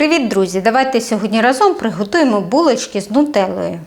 Привіт, друзі! Давайте сьогодні разом приготуємо булочки з нутеллою.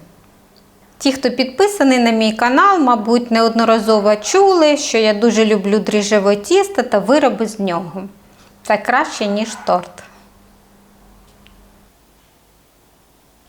Ті, хто підписаний на мій канал, мабуть, неодноразово чули, що я дуже люблю дріжджеве тісто та вироби з нього. Це краще, ніж торт.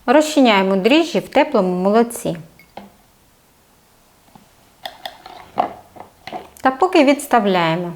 Розчиняємо дріжджі в теплому молоці. Та поки відставляємо.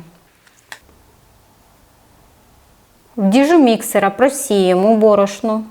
В діжу міксера просіємо борошно.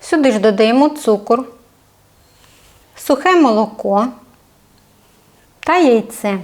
Сюди ж додаємо цукор, сухе молоко та яйце.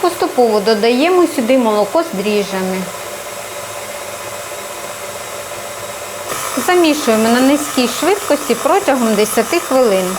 Поступово додаємо сюди молоко з дріжджами. Замішуємо на низькій швидкості протягом 10 хвилин.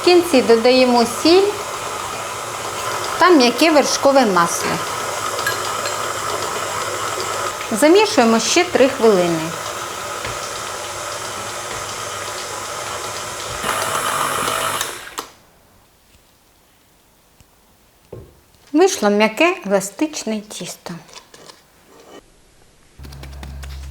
В кінці додаємо сіль та м'яке вершкове масло. Замішуємо ще 3 хвилини. Вийшло м'яке еластичне тісто.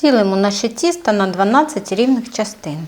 Ділимо наше тісто на 12 рівних частин.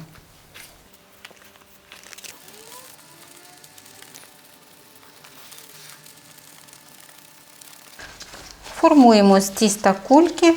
Формуємо з тіста кульки.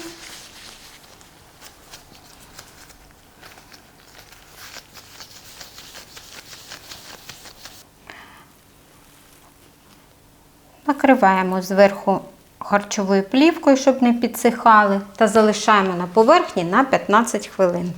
Накриваємо зверху харчовою плівкою, щоб не підсихали, та залишаємо на поверхні на 15 хвилин.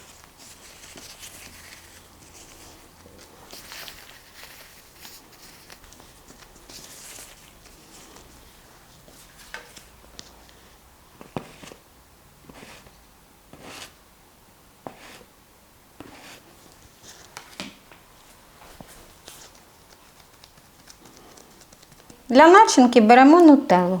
Для начинки беремо нутеллу.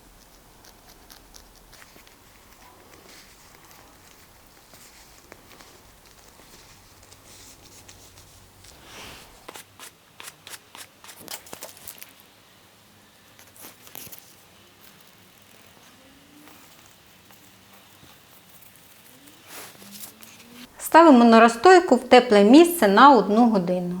Ставимо на розстойку в тепле місце на 1 годину.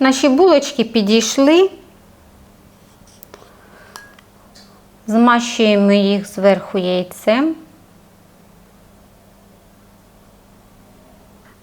Наші булочки підійшли. Змащуємо їх зверху яйцем.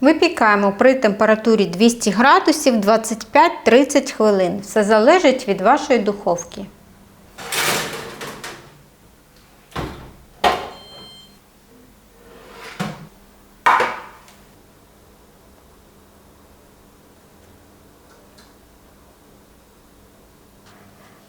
Випікаємо при температурі 200 градусів 25-30 хвилин. Все залежить від вашої духовки.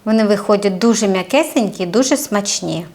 Вони виходять дуже м'якесенькі, дуже смачні.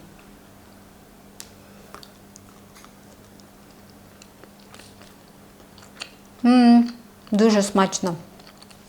Ммм, дуже смачно.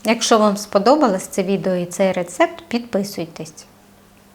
Якщо вам сподобалось це відео і цей рецепт, підписуйтесь.